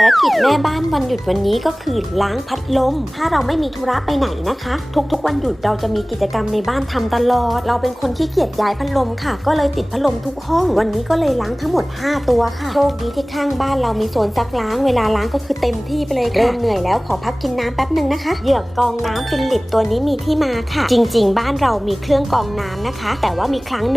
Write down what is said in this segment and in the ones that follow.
ารกิจแม่บ้านวันหยุดวันนี้ก็คือล้างพัดลม ถ้าเราไม่มีธุระไปไหนนะคะ ทุกๆ วันหยุดเราจะมีกิจกรรมในบ้านทำตลอด เราเป็นคนขี้เกียจย้ายพัดลมค่ะ ก็เลยติดพัดลมทุกห้อง วันนี้ก็เลยล้างทั้งหมด 5 ตัวค่ะ โชคดีที่ข้างบ้านเรามีโซนซักล้าง เวลาล้างก็คือเต็มที่ไปเลยค่ะเริ่มเหนื่อยแล้วขอพักกินน้ำแป๊บหนึ่งนะคะเหยือกกรองน้ำฟิลิปตัวนี้มีที่มาค่ะ จริง ๆ บ้านเรามีเครื่องกรองน้ำนะคะ แต่ว่ามีครั้งห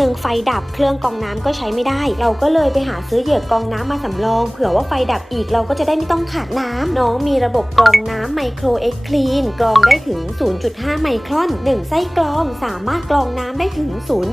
นึ่งไฟดับเครื่องกรองน้ำก็ใช้ไม่ได้ เราก็เลยไปหาซื้อเหยือกกรองน้ำมาสำรอง เผื่อว่าไฟดับอีกเราก็จะได้ไม่ต้องขาดน้ำ น้องมีระบบกรองน้ำไมโครเอ็กคลีนกรองได้ถึง 0.5 ไมครอน 1 ไส้กรองสามารถกรองน้ำได้ถึง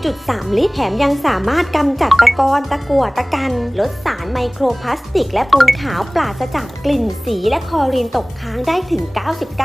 0.3 ลิตร แถมยังสามารถกำจัดตะกอนตะกั่วตะกัน ลดสารไมโครพลาสติก และปูนขาวปราศจากกลิ่นสีและคลอรีนตกค้างได้ถึง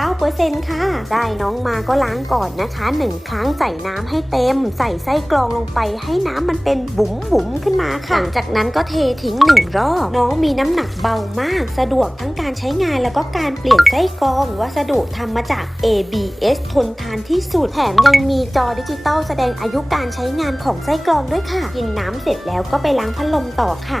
99%ค่ะ ได้น้องมาก็ล้างก่อนนะคะ 1 ครั้งใส่น้ำให้เต็ม ใส่ไส้กรองลงไปให้น้ำมันเป็นบุ๋มบุ๋มขึ้นมาค่ะ หลังจากนั้นก็เททิ้งหนึ่งรอบ น้องมีน้ำหนักเบามากสะดวกทั้งการใช้งานแล้วก็การเปลี่ยนไส้กรอง วัสดุทำมาจาก ABS ทนทานที่สุด แถมยังมีจอดิจิตอลแสดงอายุการใช้งานของไส้กรองด้วยค่ะ กินน้ำเสร็จแล้วก็ไปล้างพัดลมต่อค่ะ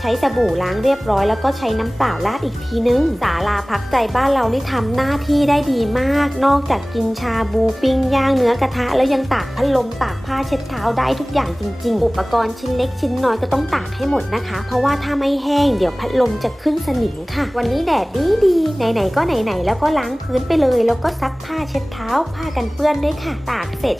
ใช้สบู่ล้างเรียบร้อยแล้วก็ใช้น้ำเปล่าราดอีกทีนึงศาลาพักใจบ้านเรานี่ทำหน้าที่ได้ดีมาก นอกจากกินชาบูปิ้งย่างเนื้อกระทะ แล้วยังตากพัดลมตากผ้าเช็ดเท้าได้ทุกอย่างจริง ๆ อุปกรณ์ชิ้นเล็กชิ้นน้อยก็ต้องตากให้หมดนะคะ เพราะว่าถ้าไม่แห้งเดี๋ยวพัดลมจะขึ้นสนิมค่ะวันนี้แดดดีดีไหนๆก็ไหนๆแล้วก็ล้างพื้นไปเลย แล้วก็ซักผ้าเช็ดเท้าผ้ากันเปื้อนด้วยค่ะ ตากเสร็จ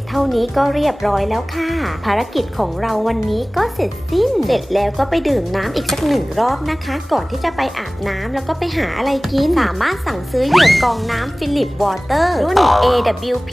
เท่านี้ก็เรียบร้อยแล้วค่ะ ภารกิจของเราวันนี้ก็เสร็จสิ้น เสร็จแล้วก็ไปดื่มน้ำอีกสักหนึ่งรอบนะคะ ก่อนที่จะไปอาบน้ำแล้วก็ไปหาอะไรกิน สามารถสั่งซื้อเหยือกกองน้ำฟิลิปวอเตอร์รุ่น AWP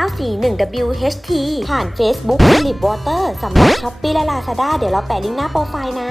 2941 WHT ผ่าน Facebook ฟิลิปวอเตอร์สำหรับช้อปปี้และ Lazada เดี๋ยวเราแปะลิงก์หน้าโปรไฟล์นะ